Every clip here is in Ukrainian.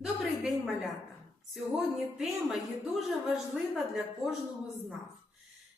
Добрий день, малята! Сьогодні тема є дуже важлива для кожного з нас.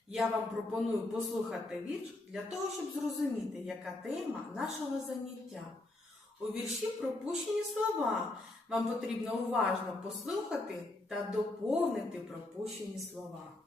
Я вам пропоную послухати вірш для того, щоб зрозуміти, яка тема нашого заняття. У вірші пропущені слова. Вам потрібно уважно послухати та доповнити пропущені слова.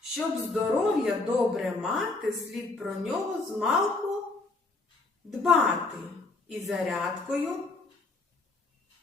Щоб здоров'я добре мати, слід про нього змалку дбати і зарядкою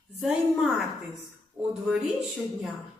займатись у дворі щодня,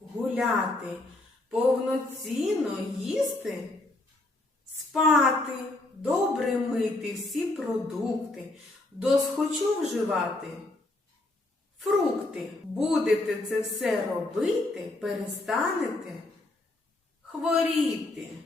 гуляти, повноцінно їсти, спати, добре мити всі продукти, досхочу вживати. Фрукти. Будете це все робити, перестанете хворіти.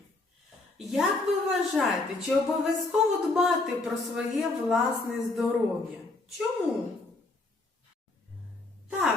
Як ви вважаєте, чи обов'язково дбати про своє власне здоров'я? Чому?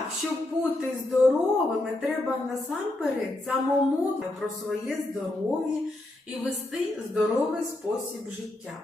Так, щоб бути здоровими, треба насамперед самому про своє здоров'я і вести здоровий спосіб життя.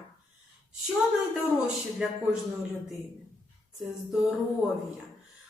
Що найдорожче для кожної людини? Це здоров'я.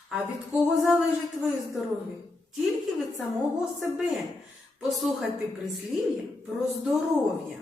А від кого залежить твоє здоров'я? Тільки від самого себе. Послухайте прислів'я про здоров'я.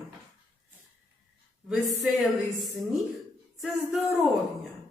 Веселий сміх це здоров'я.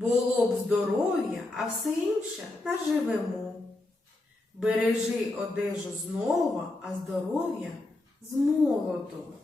Було б здоров'я, а все інше наживемо. Бережи одежу знову, а здоров'я з молоду.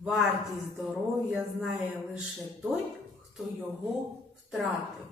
Вартість здоров'я знає лише той, хто його втратив.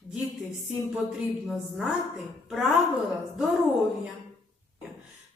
Діти, всім потрібно знати правила здоров'я.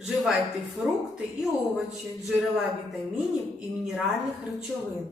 Вживайте фрукти і овочі, джерела вітамінів і мінеральних речовин.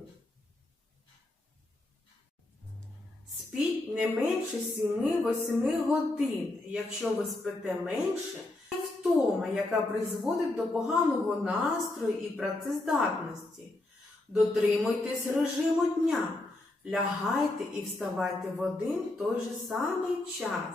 Спіть не менше 7-8 годин. Якщо ви спите менше, це втома, яка призводить до поганого настрою і працездатності. Дотримуйтесь режиму дня, лягайте і вставайте в один в той же самий час.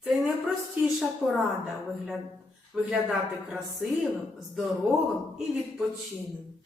Це найпростіша порада виглядати красивим, здоровим і відпочиненим.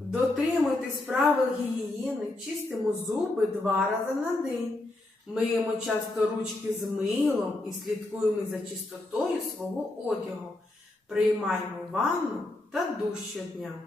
Дотримуйтесь правил гігієни, чистимо зуби два рази на день. Миємо часто ручки з милом і слідкуємо за чистотою свого одягу. Приймаємо ванну та душ щодня.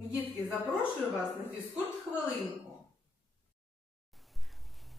Дітки, запрошую вас на фізкульт хвилинку.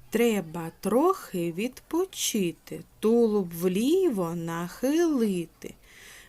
Треба трохи відпочити, тулуб вліво нахилити,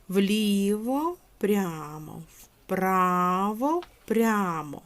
вліво прямо, вправо прямо.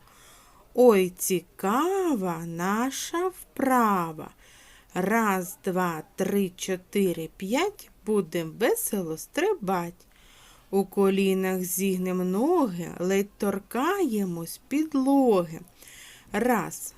Ой, цікава наша вправа. Раз, два, три, чотири, п'ять будем весело стрибать. У колінах зігнем ноги, ледь торкаємось підлоги. Раз,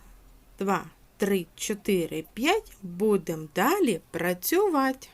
два, три, чотири, п'ять. Будем далі працювати.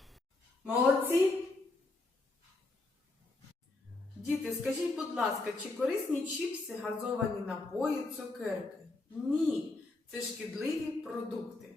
Молодці! Діти, скажіть, будь ласка, чи корисні чіпси, газовані напої, цукерки? Ні, це шкідливі продукти.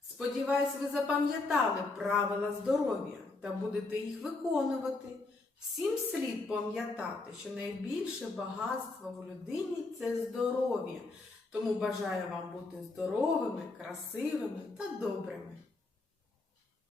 Сподіваюсь, ви запам'ятали правила здоров'я та будете їх виконувати. Всім слід пам'ятати, що найбільше багатство в людині це здоров'я. Тому бажаю вам бути здоровими, красивими та добрими.